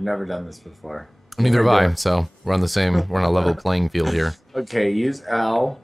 I've never done this before. Neither have Never I, so we're on the same, we're on a level playing field here. Okay, use L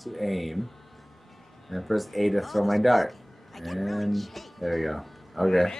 to aim. And then press A to throw my dart. And there you go. Okay.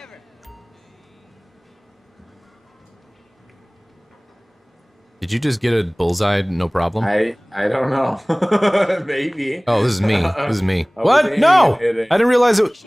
Did you just get a bullseye, no problem? I I don't know. Maybe. Oh, this is me. This is me. I What? No! I didn't realize it.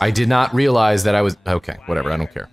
I did not realize that I was. Okay, whatever. I don't care.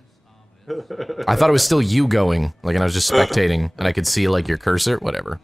I thought it was still you going, like, and I was just spectating, and I could see like your cursor. Whatever.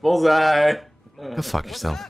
Bullseye. Go fuck yourself.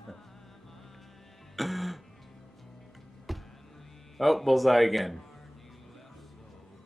Oh, bullseye again.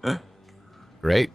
Huh? Great.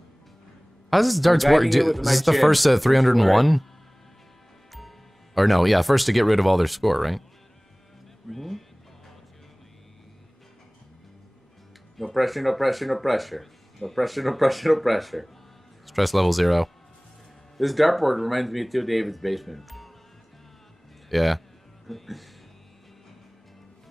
How does this darts work? Do, with this the chin. first uh, 301? Or no, yeah, first to get rid of all their score, right? No pressure, no pressure, no pressure. No pressure, no pressure, no pressure. Stress level zero. This dartboard reminds me of Theo David's basement. Yeah.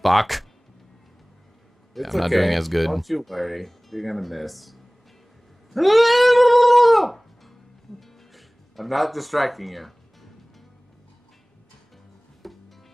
Fuck. It's I'm not doing as good. Don't you worry. You're gonna miss. I'm not distracting you.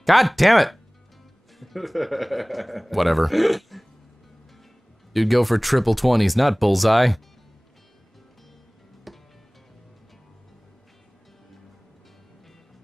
God damn it! Whatever. You'd go for triple 20s, not bullseye.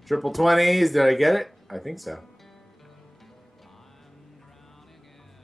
Triple twenties. Did I get it? I think so.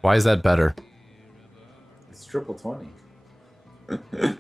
Why is that better? It's triple twenty.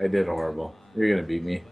I did horrible. You're gonna beat me.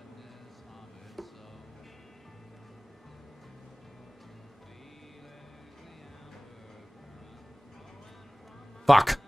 Fuck.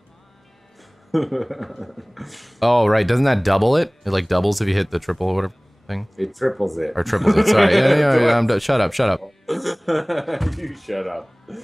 oh, right. Doesn't that double it? It like doubles if you hit the triple or whatever thing? It triples it. Or triples it. Sorry. Yeah, yeah, yeah. I'm done. Shut up. Shut up. you shut up.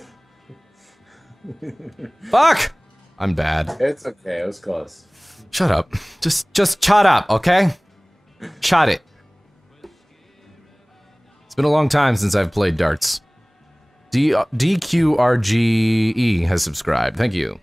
Fuck! I'm bad. It's okay. It was close. Shut up. Just, just shut up, okay? Shut it. It's been a long time since I've played darts. D uh, DQRGE has subscribed. Thank you.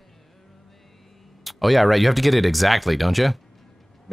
Oh yeah, right. You have to get it exactly, don't you? Yeah.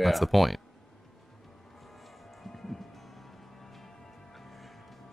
That's the point.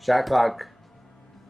Shot clock.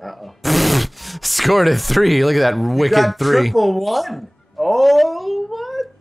Uh oh. Scored a three. Look at that wicked got three. Triple one. Oh what?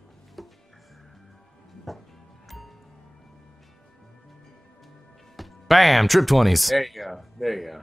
Bam! Trip 20s. There you go. There you go.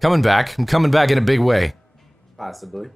Coming back. I'm coming back in a big way. Possibly.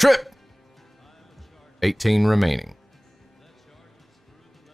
Trip! 18 remaining.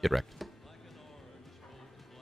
Get wrecked.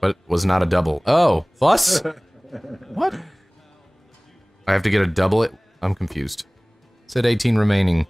But it was not a double. Oh, bus? what? I have to get a double it? I'm confused. It said 18 remaining.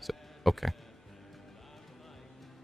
So, okay.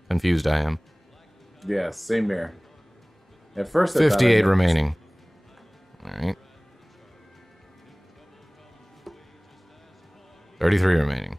Confused I am. Yeah, same here. At first, I thought I 58 remaining. Alright. 33 remaining.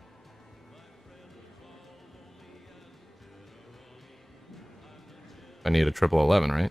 I need a triple 11, right?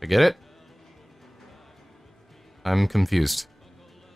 I get it? I'm confused.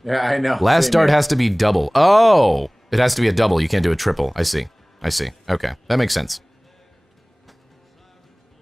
Yeah, I know. Last same dart here. has to be double. Oh! It has to be a double. You can't do a triple. I see. I see. Okay. That makes sense.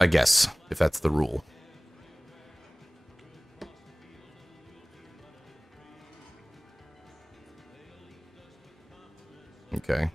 I guess, if that's the rule. Okay.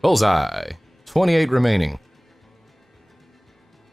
Bullseye. 28 remaining.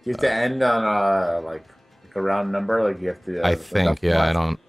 Do you have to end on a like like a round number? Like you have to. uh, I think, yeah, I don't...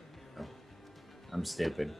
I'm stupid.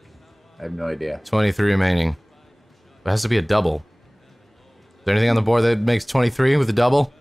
I have no idea. 23 remaining. It has to be a double. Is there anything on the board that makes 23 with a double?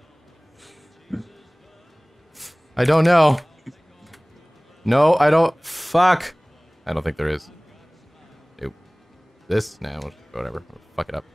I don't know. No, I don't. Fuck. I don't think there is. This? Nah, whatever. Fuck it up.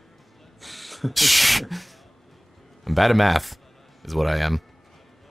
I'm bad at math, is what I am.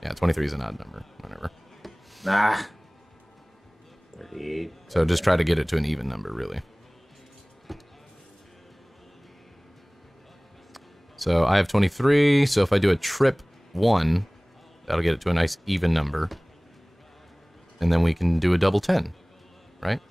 Yeah, 23 is an odd number. Whatever. Nah. 38. So just try to get it to an even number, really. So I have 23, so if I do a trip 1, that'll get it to a nice even number. And then we can do a double 10, right?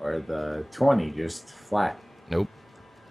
Or the 20, just flat. Nope.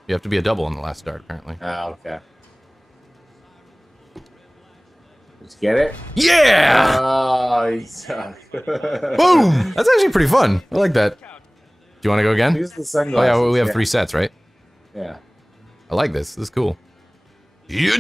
You have to be a double on the last dart, apparently. Ah, okay. Let's get it? Yeah! Oh, you suck. Boom! That's actually pretty fun. I like that. Do you want to go again? Use the Oh yeah, we have three sets, right? Yeah. I like this. This is cool. Yeah!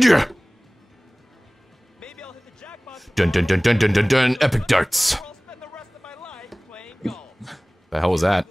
Maybe I'll hit the jackpot Dun dun dun dun dun dun dun! Epic darts! or I'll spend the rest of my life playing golf. The hell was that?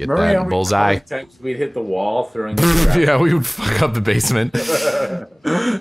Get Remember how that many bullseye. times we'd hit the wall throwing the yeah, we would fuck up the basement.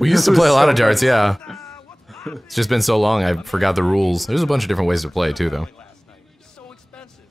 we used to play a lot of darts, yeah. It's just been so long, I forgot the rules. There's a bunch of different ways to play, too, though. Last night. So expensive.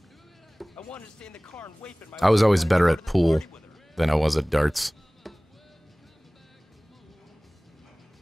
I wanted to stay in the car and wait in my I was always better at pool Party with her. than I was at darts.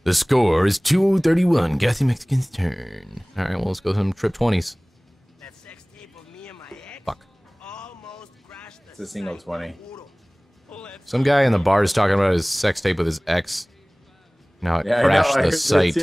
The score is 231. Gassy Mexican's turn. Alright, well, let's go some trip 20s. It's a single 20. Some guy in the bar is talking about his sex tape with his ex. Now it Yeah, know, crashed the site.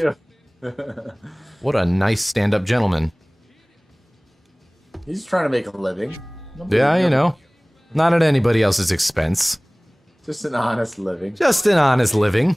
What a nice stand-up gentleman. He's trying to make a living. Nobody- Yeah, you know. Not at anybody else's expense. Just an honest living. Just an honest living.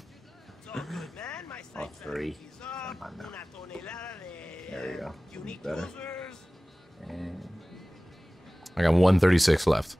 All good, man. My All site three. Come on now. Una tonelada de There you go. Better. And I got 136 left.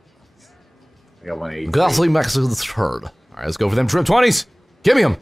I got 180. Gassy Mexican's turn. Alright, let's go for them trip 20s. Give me them.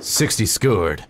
60 scored.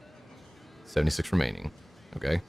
76 remaining. Okay.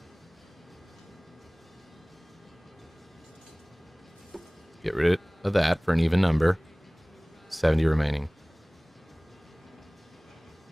Get rid of that for an even number. 70 remaining.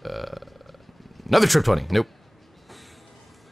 Uh, another trip 20. Nope.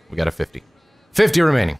We got a 50. 50 remaining.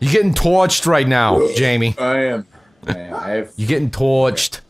You're getting torched right now, Jamie. I am. I am. I have. You getting torched.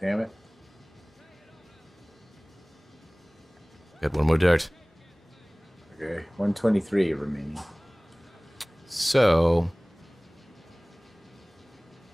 Damn it. Got one more dart. Okay. 123 remaining. So,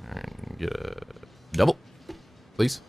alright, get a double, please.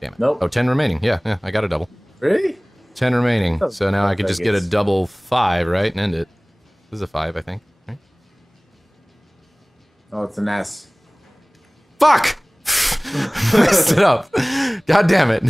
Damn it. Nope. Oh, 10 remaining. Yeah, yeah, I got a double. Really? 10 remaining. Oh, So now I could just get a double five, right? And end it. This is a five, I think. Right? Oh, it's an S. Fuck! Messed it up. God damn it.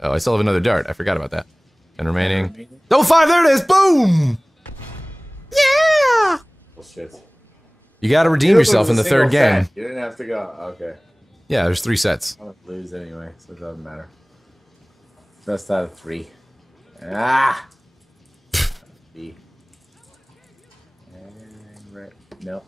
Oh, I still have another dart. I forgot about that. 10 remaining. remaining. Double five, there it is! Boom! Yeah! Bullshit. You gotta redeem You yourself in the third single game. You didn't have to go. Okay. Yeah, there's three sets. I'm gonna lose anyway, so it doesn't matter. Best out of three. Ah! B. And right. Nope.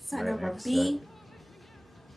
Son Right of a next bee.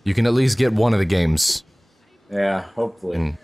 You can at least get one of the games Yeah, hopefully.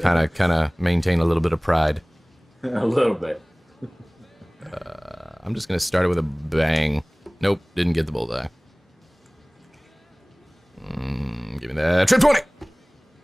kind of kind of maintain a little bit of pride. a little bit. I'm just gonna start it with a bang. Nope, didn't get the bullseye. Mm, give me that trip twenty.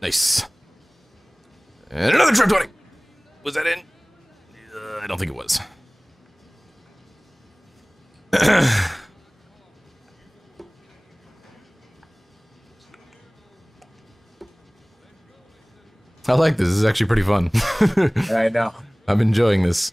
Nice. And another trip twenty. Was that in? Uh, I don't think it was. I like this. This is actually pretty fun. I know. I'm enjoying this.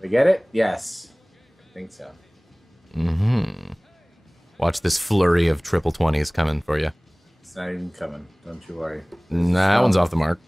We get it? Yes. I think so. Mm-hmm. Watch this flurry of triple twenties coming for you. It's not even coming. Don't you worry. Nah, that one's off the mark.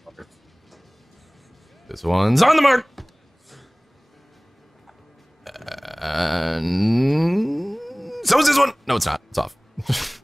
This one's on the mark. And so is this one. No, it's not. It's off.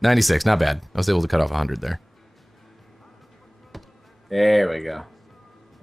96, not bad. I was able to cut off 100 there. There we go.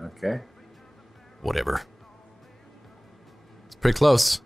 Okay. Whatever. It's pretty close.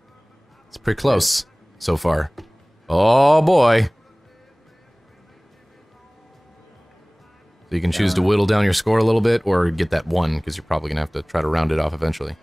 It's pretty close so far. Oh boy. So you can choose to whittle down your score a little bit or get that one because you're probably going to have to try to round it off eventually.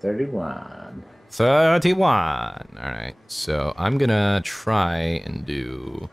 31. 31. All right. So I'm going to try and do...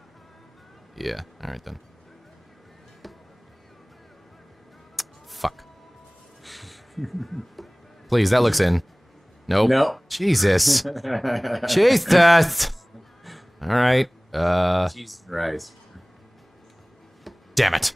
Yeah. All right then. Fuck. Please, that looks in. Nope. No. Jesus. Jesus. All right. Uh, Jesus Christ damn it.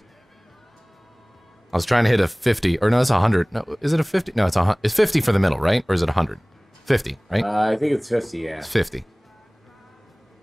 I was trying to hit a 50, or no, it's a 100. No, is it a 50? No, it's a it's 50 for the middle, right? Or is it a 100? 50, right? Uh, I think it's 50, yeah. it's 50.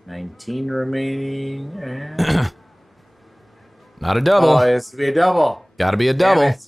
19 remaining. And... Not a double. Oh, it has to be a double. Gotta be a double. it.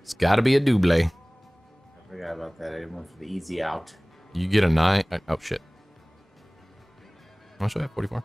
It's gotta be a double. I forgot about that. I didn't went for the easy out. You get a 9. uh, Oh, shit. How much do I have? 44?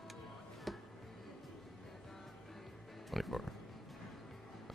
24.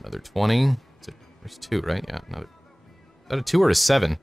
Another 20. A- There's two, right? Yeah, another. Is that a 2 or a 7?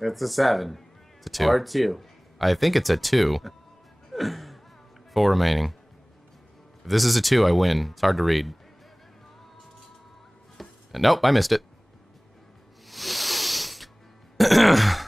It's a seven. It's a 2. Or two. I think it's a 2. Four remaining. If this is a 2, I win. It's hard to read. And nope, I missed it.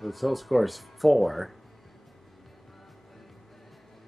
The total score is four.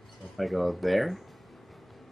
So if I go there.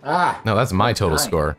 Ah! No, that's my total Nine. score.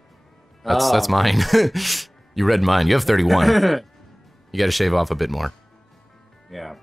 That's Oh. that's mine. you read mine. You have 31. you got to shave off a bit more. yeah.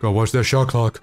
Go watch that shot clock.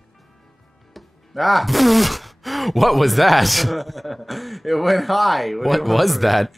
Ah! What was that? it went high. what was that?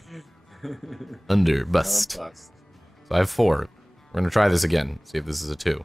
Under bust. Oh, So I have four. We're gonna try this again. See if this is a two.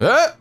Ah!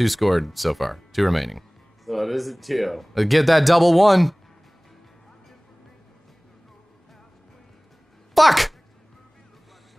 Two scored so far. Two remaining. So it is a two. Uh, Get that double one. Fuck.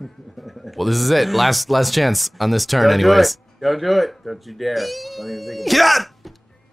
well, this is it. Last last chance on this turn, Don't anyways. do it. Don't do it. Don't you dare. Don't even think it. Yeah.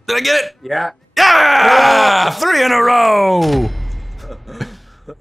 Did I get it? Yeah. Yeah! Three in a row.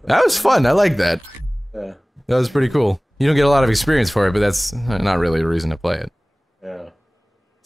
that was fun. I like that. Uh, That was pretty cool. You don't get a lot of experience for it, but that's not really a reason to play it. yeah.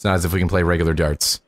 It's not as if we can play regular darts.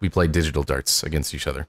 We play digital darts against each other.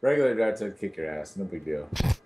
Regular darts would kick your ass. No big deal.